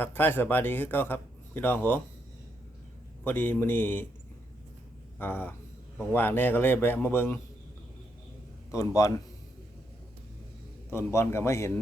ทักทายสบายดีคือเก้าครับ พี่น้องผมพอดีมื้อนี้อ่าว่างๆแน่ก็เลยแวะมาเบิ่งต้นบอลต้นบอลก็มาเห็น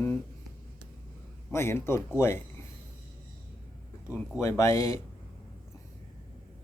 มาเห็นต้นกล้วยต้นกล้วยใบ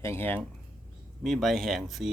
แห้งๆมีใบแห้งสี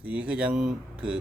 สีคือยังถือ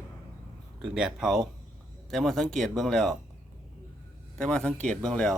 ถือแดดเผา แต่มาสังเกตเบื้องแล้ว แต่มาสังเกตเบื้องแล้ว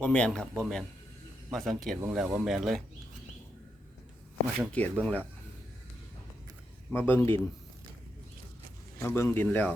ว่าแมนครับว่าแมนมาสังเกตเบื้องแล้วว่าแมนเลย มาสังเกตเบื้องแล้ว มาเบื้องดิน มาเบื้องดินแล้ว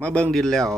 มาเบื้องดินแล้ว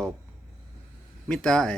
มิตาไอ้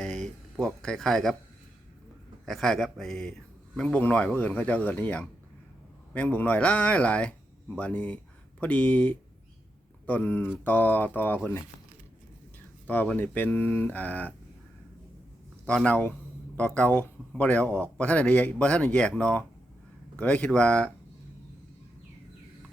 พวกคล้ายๆกับคล้ายๆกับไอ้แมงบงหน่อยว่าเอิญเขาจะเอิญนี่อย่างแมงบงหน่อยหลายหลายบานนี้พอดีต้นตอตอคนนี่ตอวันนี้เป็นอ่า ต่อเนาตอเกาบ่ได้เอาออกบ่ท่านได้แยกบ่ท่านได้แยกหนอก็เลยคิดว่า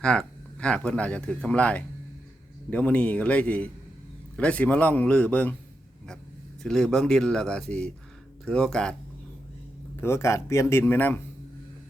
หากหากเพิ่นอาจจะถูกทำลาย เดี๋ยวมื้อนี้ก็เลยสิก็เลยสิมาล่องลือเบิ่งครับสิลือเบิ่งดินแล้วก็สิถือโอกาส ถือโอกาสเปลี่ยนดินไปนํ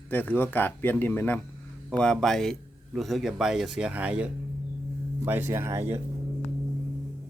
แต่ถือโอกาสเปลี่ยนดินไปนํเพราะว่าใบรู้สึกจะใบจะเสียหายเยอะ ใบเสียหายเยอะ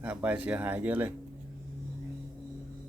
ครับใบเสียหายเยอะเลย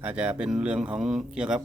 อาจจะเป็นเรื่องของเกี่ยวกับ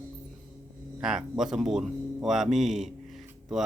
หากบ่สมบูรณ์ เพราะว่ามีตัว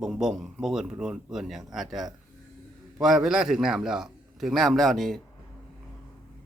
บ่งบ่งบ่เอื่นเอื่นเอื่นอย่างอาจจะพราะว่าเวลาถึงน้ำแล้ว ถึงน้ำแล้วนี่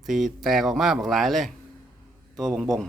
สีแตกออกมาบักหลายเลย ตัวบ่งบ่ง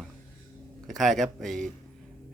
คล้ายๆกับไอ้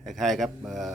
คล้ายๆกับเอ่อ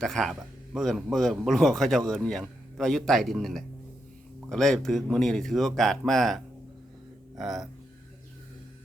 ตะขาบอะบ่อเอื่นบ่อเอื่นบ่รู้ว่าเขาเจ้าเอื่นอย่างตัวยู่ใต้ดินนี่แหละก็เลยถือมือนี่ถือโอกาสมา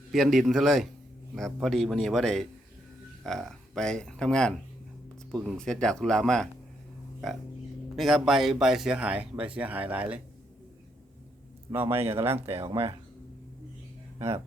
เปลี่ยนดินซะเลย นะครับพอดีวันนี้ว่าได้ไปทำงานเพึ่งเสร็จากธุระมานี่ครับใบใบเสียหายใบเสียหายหลายเลยนอกไม้ก็กำลังแตกออกมานะครับ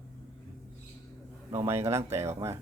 นอกไม้กำลังแตกออกมา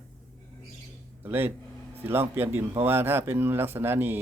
ก็เลยสิลองเปลี่ยนดิน เพราะว่าถ้าเป็นลักษณะนี้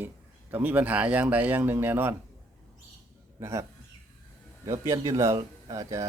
ต้องมีปัญหาอย่างใดอย่างหนึ่งแน่นอนนะครับ เดี๋ยวเปลี่ยนดินเราอาจจะ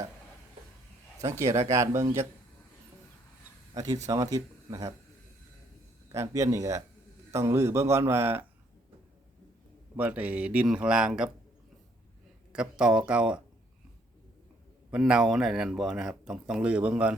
สังเกตอาการเบิ่งจัก อาทิตย์สองอาทิตย์นะครับ การเปลี่ยนนี่ก็ต้องลื้อเบิ่งก่อนว่าบ่ได้ดินข้างล่างกับ กับต่อเก่ามันเน่านนั่นนั่นบ่นะครับ ต้องต้องลื้อเบิ่งก่อน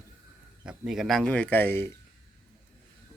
ครับ นี่ก็นั่งอยู่ไกล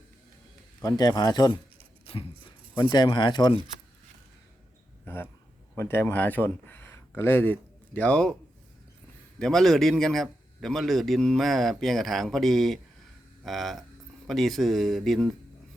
ๆขวัญใจมหาชนขวัญใจมหาชนนะครับขวัญใจมหาชน ก็เลยดิเดี๋ยว เดี๋ยวมาลือดินกันครับ เดี๋ยวมาลือดินมาเปลี่ยนกระถางพอดี อ่าพอดีสื่อดิน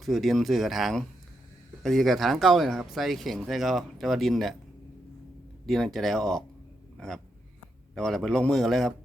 สื่อดินสื่อกระถางก็คือกระถางเก่าเลยนะครับใส่เข่งใส่เก่าแต่ว่าดินเนี่ยดินมันจะแล้วออกนะครับเดี๋ยวเราไปลงมือกันเลยครับ